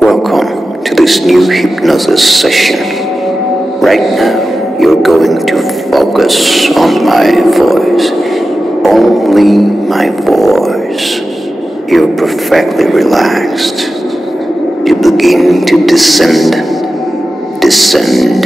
Welcome to this new hypnosis session. Right now, you're going to focus on my voice. Only my voice. You're perfectly relaxed. You begin to descend, descend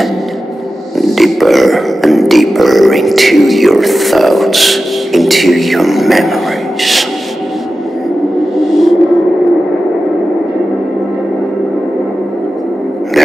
deeper and deeper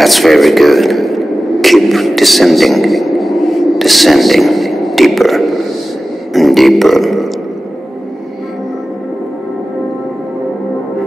That's very good. Keep descending, descending deeper and deeper.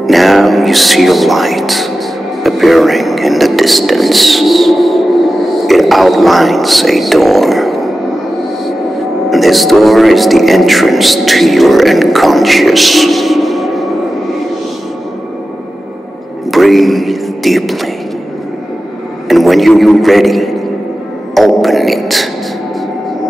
Now you see a light appearing in the distance. It outlines a door. And this door is the entrance to your unconscious. Breathe deeply. When you're ready, open it.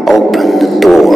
Open the door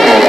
Oh.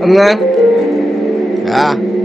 ông ơi à dạ.